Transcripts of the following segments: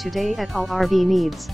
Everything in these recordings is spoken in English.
today at All RV Needs.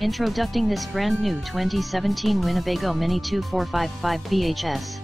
Introducing this brand new 2017 Winnebago Minnie 2455 BHS.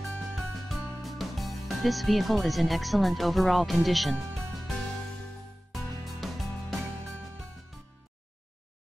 This vehicle is in excellent overall condition.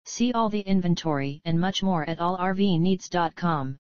See all the inventory and much more at allrvneeds.com.